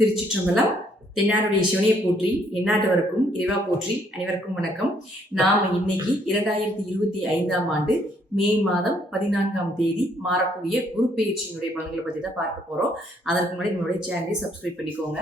திருச்சிற்றம்பலம் தென்னாருடைய சிவனையை போற்றி எந்நாட்டவருக்கும் இறைவா போற்றி அனைவருக்கும் வணக்கம். நாம் இன்னைக்கு இரண்டாயிரத்தி இருபத்தி ஐந்தாம் ஆண்டு மே மாதம் பதினான்காம் தேதி மாறக்கூடிய குரு பயிற்சியினுடைய பலன்களை பற்றி தான் பார்க்க போகிறோம் அதற்கு முன்னாடி நம்மளுடைய சேனலை சப்ஸ்கிரைப் பண்ணிக்கோங்க.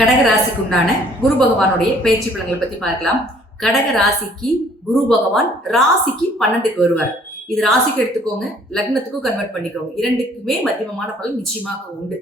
கடக ராசிக்கு உண்டான குரு பகவானுடைய பயிற்சி பலன்களை பற்றி பார்க்கலாம். கடக ராசிக்கு குரு பகவான் ராசிக்கு பன்னெண்டுக்கு வருவார். இது ராசிக்கு எடுத்துக்கோங்க லக்னத்துக்கும் கன்வெர்ட் பண்ணிக்கோங்க. இரண்டுக்குமே மத்தியமமான பலன் நிச்சயமாக உண்டு.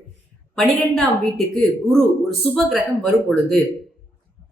பனிரெண்டாம் வீட்டுக்கு குரு ஒரு சுப கிரகம் வரும் பொழுது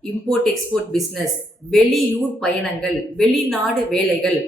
இம்போர்ட் எக்ஸ்போர்ட் பிஸ்னஸ் வெளியூர் பயணங்கள் வெளிநாடு வேலைகள்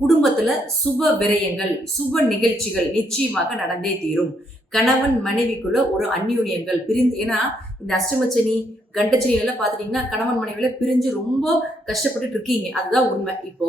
குடும்பத்துல சுப விரயங்கள் சுப நிகழ்ச்சிகள் நிச்சயமாக நடந்தே தீரும். கணவன் மனைவிக்குள்ள ஒரு அந்யூன்யங்கள் பிரிந்து ஏன்னா இந்த அஷ்டமச்சனி கண்டச்சனி எல்லாம் பார்த்துட்டீங்கன்னா கணவன் மனைவியில பிரிஞ்சு ரொம்ப கஷ்டப்பட்டுட்டு இருக்கீங்க. அதுதான் உண்மை. இப்போ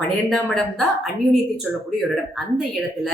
பன்னிரெண்டாம் இடம் தான் அந்யூன்யத்தை சொல்லக்கூடிய ஒரு இடம். அந்த இடத்துல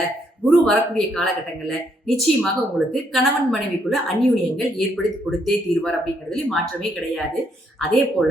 குரு வரக்கூடிய காலகட்டங்கள்ல நிச்சயமாக உங்களுக்கு கணவன் மனைவிக்குள்ள அந்யூன்யங்கள் ஏற்படுத்தி கொடுத்தே தீர்வார் அப்படிங்கிறதுல மாற்றமே கிடையாது. அதே போல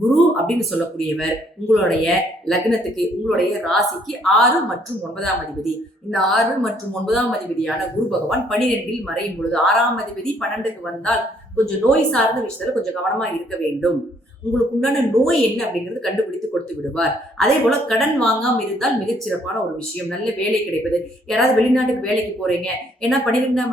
குரு அப்படின்னு சொல்லக்கூடியவர் உங்களுடைய லக்னத்துக்கு உங்களுடைய ராசிக்கு ஆறு மற்றும் ஒன்பதாம் அதிபதி. இந்த ஆறு மற்றும் ஒன்பதாம் அதிபதியான குரு பகவான் பனிரெண்டில் மறையும் பொழுது ஆறாம் அதிபதி பன்னெண்டுக்கு வந்தால் கொஞ்சம் நோய் சார்ந்த விஷயத்துல கொஞ்சம் கவனமா இருக்க வேண்டும். உங்களுக்கு உண்டான நோய் என்ன அப்படிங்கிறது கண்டுபிடித்து கொடுத்து விடுவார். அதே போல கடன் வாங்காம இருந்தால் மிகச்சிறப்பான ஒரு விஷயம். நல்ல வேலை கிடைப்பது. யாராவது வெளிநாட்டுக்கு வேலைக்கு போறீங்க. ஏன்னா பன்னிரெண்டாம்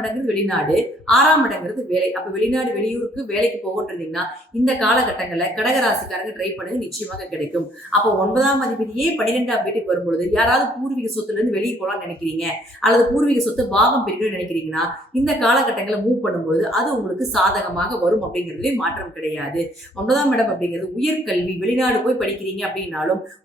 இடங்கிறது வெளிநாடு. ஆறாம் இடங்கிறது வேலை. அப்ப வெளிநாடு வெளியூருக்கு வேலைக்கு போகன்றீங்கன்னா இந்த காலகட்டங்களில் கடகராசிக்காரங்க ட்ரை பண்ணுங்க. நிச்சயமாக கிடைக்கும். அப்போ ஒன்பதாம் அதிபதியே பன்னிரெண்டாம் வீட்டுக்கு வரும்பொழுது யாராவது பூர்வீக சொத்துல இருந்து வெளியே போகலாம்னு நினைக்கிறீங்க. அல்லது பூர்வீக சொத்து பாகம் பிரிக்கணும்னு நினைக்கிறீங்கன்னா இந்த காலகட்டங்களை மூவ் பண்ணும்பொழுது அது உங்களுக்கு சாதகமாக வரும் அப்படிங்கிறதுலே மாற்றம் கிடையாது. ஒன்பதாம் இடம் அப்படிங்கிறது உயர்கல்வி வெளிநாடு போய் படிக்கிறீங்க அப்படின்னாலும்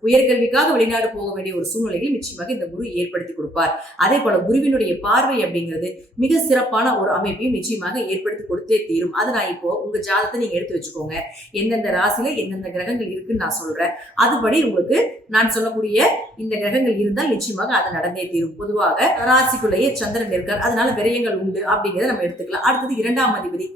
உயர்கல்விக்காக வெளிநாடு போக வேண்டிய ஒரு சூழ்நிலையில் நிச்சயமாக இந்த குரு ஏற்படுத்தி கொடுப்பார். அதே போல குருவினுடைய பார்வை அப்படிங்கிறது மிக சிறப்பான ஒரு அமைப்பையும் நிச்சயமாக ஏற்படுத்தி கொடுத்தே தீரும். அது நான் இப்போ உங்க ஜாதத்தை நீங்க எடுத்து வச்சுக்கோங்க. எந்தெந்த ராசியில எந்தெந்த கிரகங்கள் இருக்குன்னு நான் சொல்றேன். அதுபடி உங்களுக்கு நான் சொல்லக்கூடிய இந்த கிரகங்கள் இருந்தால் நிச்சயமாக அது நடந்தே தீரும். பொதுவாக ராசிக்குள்ளேயே சந்திரன் இருக்கார். அதனால விரயங்கள் உண்டு அப்படிங்கிறத நம்ம எடுத்துக்கலாம். அடுத்தது இரண்டாம் அதிபதி.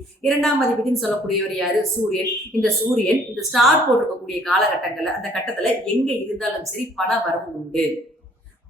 இரண்டாம் அதிபதினு சொல்லக்கூடியவர் யாரு? சூரியன். இந்த சூரியன் இந்த ஸ்டார் போட்டிருக்கக்கூடிய காலகட்டங்கள்ல அந்த கட்டத்துல எங்க இருந்தாலும் சரி பண வரவு உண்டு.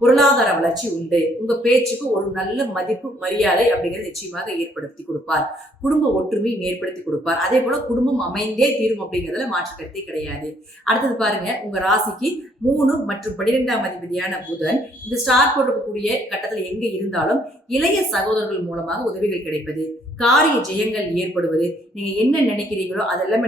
பொருளாதார வளர்ச்சி உண்டு. உங்க பேச்சுக்கு ஒரு நல்ல மதிப்பு மரியாதை அப்படிங்கிறது நிச்சயமாக ஏற்படுத்தி கொடுப்பார். குடும்ப ஒற்றுமையை ஏற்படுத்தி கொடுப்பார். அதே போல குடும்பம் அமைந்தே தீரும் அப்படிங்கிறதுல மாற்று கருத்தை கிடையாது. அடுத்தது பாருங்க உங்க ராசிக்கு மூணு மற்றும் பன்னிரெண்டாம் அதிபதியான புதன் இந்த ஸ்டார் போட்டிருக்கக்கூடிய கட்டத்தில் எங்க இருந்தாலும் இளைய சகோதரர்கள் மூலமாக உதவிகள் கிடைப்பது காரிய ஜெயங்கள் ஏற்படுவது நீங்க என்ன நினைக்கிறீங்களோ அதெல்லாமே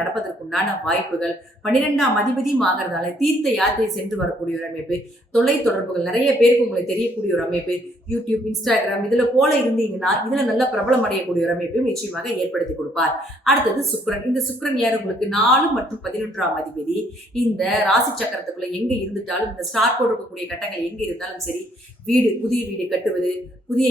நடப்பதற்குண்டான வாய்ப்புகள். பன்னிரெண்டாம் அதிபதியும் ஆகிறதால தீர்த்த யாத்திரை சென்று வரக்கூடிய ஒரு அமைப்பு தொலை தொடர்புகள் நிறைய பேருக்கு உங்களுக்கு தெரியக்கூடிய ஒரு அமைப்பு யூடியூப் இன்ஸ்டாகிராம் இதுல போல இருந்தீங்கன்னா இதுல நல்ல பிரபலம் அடையக்கூடிய ஒரு அமைப்பையும் நிச்சயமாக ஏற்படுத்தி கொடுப்பார். அடுத்தது சுக்கரன். இந்த சுக்கரன் யார்? உங்களுக்கு நாலு மற்றும் பதினொன்றாம் அதிபதி. இந்த ராசி சக்கரத்துக்குள்ள எங்க இருந்துட்டாலும் இந்த ஸ்டார் போட்டிருக்கக்கூடிய கட்டங்கள் எங்க இருந்தாலும் சரி வீடு புதிய வீடு கட்டுவது புதிய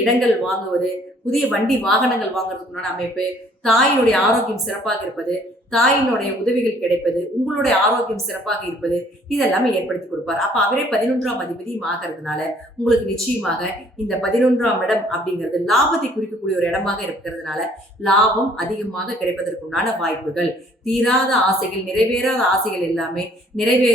இடங்கள் வாங்குவது புதிய வண்டி வாகனங்கள் வாங்குறதுக்குண்டான அமைப்பு தாயினுடைய ஆரோக்கியம் சிறப்பாக இருப்பது தாயினுடைய உதவிகள் கிடைப்பது உங்களுடைய ஆரோக்கியம் சிறப்பாக இருப்பது இதெல்லாமே ஏற்படுத்தி கொடுப்பார். அப்போ அவரே பதினொன்றாம் அதிபதியும் ஆகிறதுனால உங்களுக்கு நிச்சயமாக இந்த பதினொன்றாம் இடம் அப்படிங்கிறது லாபத்தை குறிக்கக்கூடிய ஒரு இடமாக இருக்கிறதுனால லாபம் அதிகமாக கிடைப்பதற்குண்டான வாய்ப்புகள். தீராத ஆசைகள் நிறைவேறாத ஆசைகள் எல்லாமே நிறைவே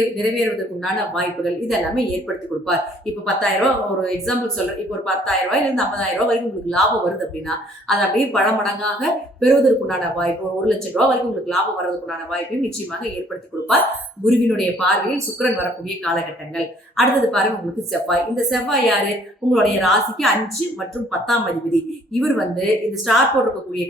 நிறைவேறுவதற்குண்டான வாய்ப்புகள் இதெல்லாமே ஏற்படுத்தி கொடுப்பார். இப்போ பத்தாயிரம் ரூபா ஒரு எக்ஸாம்பிள் சொல்கிறேன் இப்போ ஒரு பத்தாயிரம் ரூபாயிலிருந்து ஐம்பதாயிரம் ரூபாய் வரைக்கும் உங்களுக்கு லாபம் வருது அப்படின்னா அதை அப்படியே பல மடங்காக பெறுவதற்குண்டான வாய்ப்பு ஒரு ஒரு லட்சம் ரூபாய் வரைக்கும் உங்களுக்கு லாபம் வர்றதுக்குண்டான வாய்ப்பையும் நிச்சயமாக ஏற்படுத்தி கொடுப்பார். குருவினுடைய பார்வையில் சுக்கிரன் வரக்கூடிய காலகட்டங்கள். அடுத்தது பாருங்க உங்களுக்கு செவ்வாய். இந்த செவ்வாய் யாரு? உங்களுடைய ராசிக்கு அஞ்சு மற்றும் பத்தாம் அதிபதி. இவர் வந்து இந்த ஸ்டார் போட்டிருக்கக்கூடிய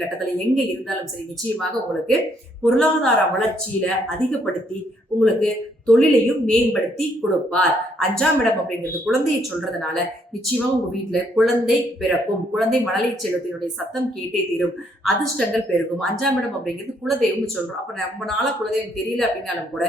கட்டத்தில் எங்கே இருந்தாலும் சரி நிச்சயமாக உங்களுக்கு பொருளாதார வளர்ச்சியில அதிகப்படுத்தி உங்களுக்கு தொழிலையும் மேம்படுத்தி கொடுப்பார். அஞ்சாம் இடம் அப்படிங்கிறது குழந்தையை சொல்றதுனால நிச்சயமா உங்க வீட்டுல குழந்தை பிறக்கும். குழந்தை மழலை செல்வத்தினுடைய சத்தம் கேட்டே தீரும். அதிர்ஷ்டங்கள் பெருகும். அஞ்சாம் இடம் அப்படிங்கிறது குலதெய்வம்னு சொல்றோம். அப்ப ரொம்ப நாளா குலதெய்வம் தெரியல அப்படின்னாலும் கூட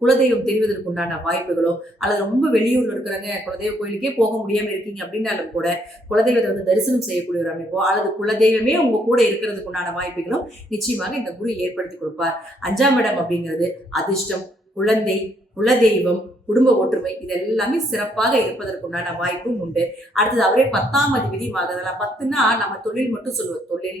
குலதெய்வம் தெரிவதற்கு உண்டான வாய்ப்புகளோ அல்லது ரொம்ப வெளியூர்ல இருக்கிறவங்க குலதெய்வ கோயிலுக்கே போக முடியாம இருக்கீங்க அப்படின்னாலும் கூட குலதெய்வத்தை வந்து தரிசனம் செய்யக்கூடிய ஒரு அமைப்போ அல்லது குலதெய்வமே உங்க கூட இருக்கிறதுக்கு உண்டான வாய்ப்புகளும் நிச்சயமாக இந்த குரு ஏற்படுத்தி கொடுப்பார். அஞ்சாம் இடம் அப்படிங்கிறது அதிர்ஷ்டம் குழந்தை குலதெய்வம் குடும்ப ஒற்றுமை இது எல்லாமே சிறப்பாக இருப்பதற்குண்டான வாய்ப்பும் உண்டு. அடுத்தது அவரே பத்தாம் அதிபதி ஆகுதலாம் பத்துனா நம்ம தொழில் மட்டும் சொல்லுவோம். தொழில்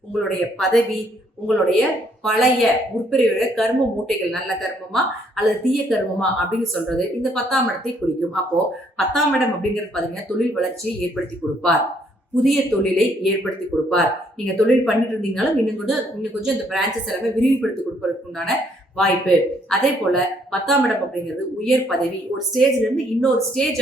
உங்களுடைய பதவி உங்களுடைய பழைய முற்பிரிவுடைய கர்ம மூட்டைகள் நல்ல கர்மமா அல்லது தீய கர்மமா அப்படின்னு சொல்றது இந்த பத்தாம் இடத்தை குறிக்கும். அப்போ பத்தாம் இடம் அப்படிங்கிறது பார்த்தீங்கன்னா தொழில் வளர்ச்சியை ஏற்படுத்தி கொடுப்பார். புதிய தொழிலை ஏற்படுத்தி கொடுப்பார். நீங்க தொழில் பண்ணிட்டு இருந்தீங்கனாலும் இன்னும் கொஞ்சம் இன்னும் கொஞ்சம் இந்த பிரான்ச்சஸ் எல்லாமே விரிவுபடுத்தி கொடுப்பதற்குண்டான வாய்ப்பு. அதே போல பத்தாம் இடம் அப்படிங்கிறது உயர் பதவி ஒரு ஸ்டேஜ்ல இருந்து இன்னொரு ஸ்டேஜ்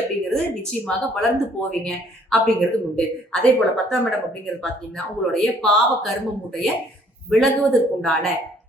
அப்படிங்கிறது நிச்சயமாக வளர்ந்து போவீங்க அப்படிங்கிறது உண்டு. அதே போல பத்தாம் இடம் அப்படிங்கிறது பாத்தீங்கன்னா உங்களுடைய பாவ கர்ம மூட்டைய விலகுவதற்குண்டான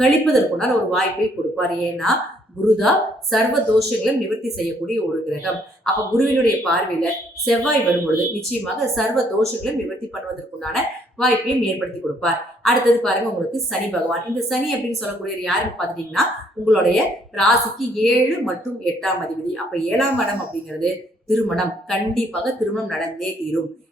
கழிப்பதற்குண்டான ஒரு வாய்ப்பை கொடுப்பார். ஏன்னா குருதா சர்வ தோஷங்களும் நிவர்த்தி செய்யக்கூடிய ஒரு கிரகம். அப்ப குருவினுடைய பார்வையில செவ்வாய் வரும்பொழுது நிச்சயமாக சர்வ தோஷங்களை நிவர்த்தி பண்ணுவதற்குண்டான வாய்ப்பையும் ஏற்படுத்தி கொடுப்பார். அடுத்தது பாருங்க உங்களுக்கு சனி பகவான். இந்த சனி அப்படின்னு சொல்லக்கூடிய யாருன்னு பார்த்துட்டீங்கன்னா உங்களுடைய ராசிக்கு ஏழு மற்றும் எட்டாம் அதிபதி. அப்ப ஏழாம் இடம் அப்படிங்கிறது திருமணம். கண்டிப்பாக திருமணம் நடந்தே தீரும்.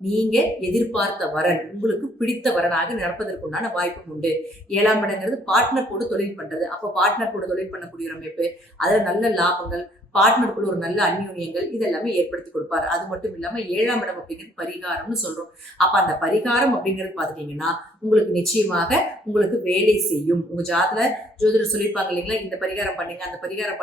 நீங்க எதிர்பார்த்த வரன் உங்களுக்கு பிடித்த வரனாக நடப்பதற்குண்டான வாய்ப்பும் உண்டு. ஏழாம் இடங்கிறது பார்ட்னர் கூட தொழில் பண்றது. அப்போ பார்ட்னர் கூட தொழில் பண்ணக்கூடிய அமைப்பு அதில் நல்ல லாபங்கள் பார்ட்னருக்குள்ள ஒரு நல்ல அந்யூன்யங்கள் இதெல்லாமே ஏற்படுத்தி கொடுப்பாரு. அது மட்டும் இல்லாம ஏழாம் இடம் அப்படிங்கிறது பரிகாரம்னு சொல்றோம். அப்ப அந்த பரிகாரம் அப்படிங்கிறது பாத்துட்டீங்கன்னா உங்களுக்கு நிச்சயமாக உங்களுக்கு வேலை செய்யும். உங்க ஜாதத்துல ஜோதிடர் சொல்லியிருப்பாங்க இல்லைங்களா? இந்த பரிகாரம் பண்ணுங்க அந்த பரிகாரம்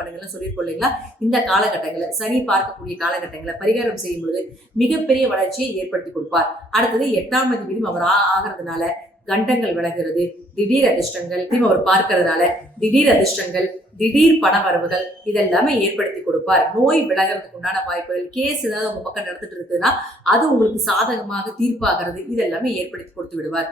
பண்ணுங்கன்னு சொல்லியிருக்கோம் இல்லைங்களா? இந்த காலகட்டங்களில் சனி பார்க்கக்கூடிய காலகட்டங்களில் பரிகாரம் செய்யும் பொழுது மிகப்பெரிய வளர்ச்சியை ஏற்படுத்தி கொடுப்பார். அடுத்தது எட்டாம் அதிபதியும் அவர் ஆ- ஆகிறதுனால கண்டங்கள் விலகிறது திடீர் அதிர்ஷ்டங்கள் திரும்ப அவர் பார்க்கறதால திடீர் அதிர்ஷ்டங்கள் திடீர் பண வரவுகள் இதெல்லாமே ஏற்படுத்தி கொடுப்பார். நோய் விலகிறதுக்கு உண்டான வாய்ப்புகள் கேஸ் ஏதாவது உங்க பக்கம் நடந்துட்டு இருக்குதுன்னா அது உங்களுக்கு சாதகமாக தீர்ப்பாகிறது இதெல்லாமே ஏற்படுத்தி கொடுத்து விடுவார்.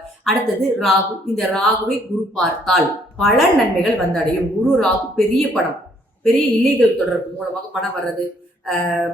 அடுத்தது ராகு. இந்த ராகுவை குரு பார்த்தால் பல நன்மைகள் வந்தடையும். குரு ராகு பெரிய பணம் பெரிய இல்லீகல் தொடர்பு மூலமாக பணம் வர்றது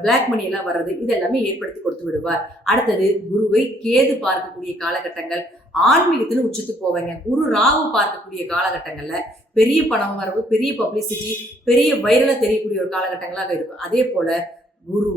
பிளாக் மணி எல்லாம் வர்றது இதெல்லாமே ஏற்படுத்தி கொடுத்து விடுவார். அடுத்தது குருவை கேது பார்க்கக்கூடிய காலகட்டங்கள் ஆன்மீகத்துல உச்சத்துக்கு போவாங்க. குரு ராகு பார்க்கக்கூடிய காலகட்டங்கள்ல பெரிய பணம் வரவு பெரிய பப்ளிசிட்டி பெரிய வைரலா தெரியக்கூடிய ஒரு காலகட்டங்களாக இருக்கும். அதே போல குரு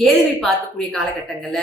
கேதுவை பார்க்கக்கூடிய காலகட்டங்கள்ல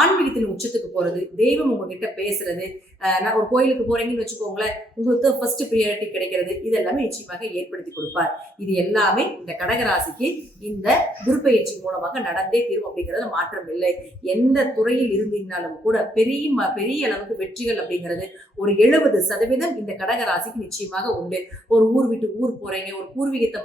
ஆன்மீகத்தின் உச்சத்துக்கு போறது தெய்வம் உங்ககிட்ட பேசுறது நான் ஒரு கோயிலுக்கு போறீங்கன்னு வச்சுக்கோங்களேன் உங்களுக்கு ஃபர்ஸ்ட் ப்ரியாரிட்டி கிடைக்கிறது இதெல்லாமே நிச்சயமாக ஏற்படுத்தி கொடுப்பார். இது எல்லாமே இந்த கடகராசிக்கு இந்த குருப்பயிற்சி மூலமாக நடந்தே தீரும் அப்படிங்கிறதுல மாற்றம் இல்லை. எந்த துறையில் இருந்தீங்கனாலும் கூட பெரிய ம- பெரிய அளவுக்கு வெற்றிகள் அப்படிங்கிறது ஒரு எழுபது சதவீதம் இந்த கடகராசிக்கு நிச்சயமாக உண்டு. ஒரு ஊர் விட்டு ஊர் போறீங்க ஒரு பூர்வீகத்தை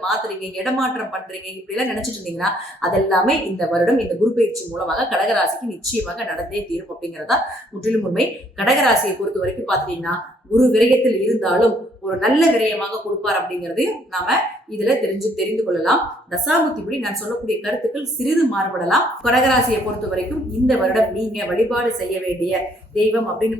மாத்துறீங்க இடமாற்றம் பண்றீங்க இப்படி எல்லாம் நினைச்சிட்டு இருந்தீங்கன்னா அதெல்லாமே இந்த வருடம் இந்த குரு பயிற்சி மூலமாக கடகராசிக்கு நிச்சயமாக நடந்தே தீரும் அப்படிங்கிறதா முற்றிலும் உண்மை. கடகராசியை பொறுத்த வரைக்கும் பார்த்துட்டீங்கன்னா குரு விரயத்தில் இருந்தாலும் ஒரு நல்ல விரயமாக கொடுப்பார் அப்படிங்கிறது நாம இதுல தெரிஞ்சு தெரிந்து கொள்ளலாம். தசாபுத்திபடி நான் சொல்லக்கூடிய கருத்துக்கள் சிறிது மாறுபடலாம். கடகராசியை பொறுத்த வரைக்கும் இந்த வருடம் நீங்க வழிபாடு செய்ய வேண்டிய தெய்வம் அப்படின்னு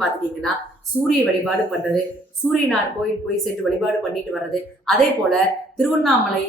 பாத்துட்டீங்கன்னா சூரிய வழிபாடு பண்றது சூரியனார் கோயில் போய் சென்று வழிபாடு பண்ணிட்டு வர்றது அதே போல திருவண்ணாமலை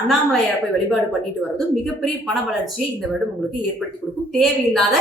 அண்ணாமலையார் போய் வழிபாடு பண்ணிட்டு வர்றதும் மிகப்பெரிய பண வளர்ச்சியை இந்த வருடம் உங்களுக்கு ஏற்படுத்தி கொடுக்கும். தேவையில்லாத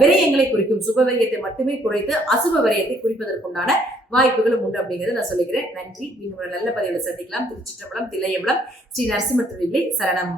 விரயங்களை குறிக்கும் சுப விரயத்தை மட்டுமே குறைத்து அசுப விரயத்தை குறிப்பதற்குண்டான வாய்ப்புகளும் உண்டு அப்படிங்கிறத நான் சொல்லிக்கிறேன். நன்றி. இன்னும் ஒரு நல்ல பதிவில் சந்திக்கலாம். திருச்சிற்றம்பலம் தில்லையம்பலம் ஸ்ரீ நரசிம்ம திருவில்லை சரணம்.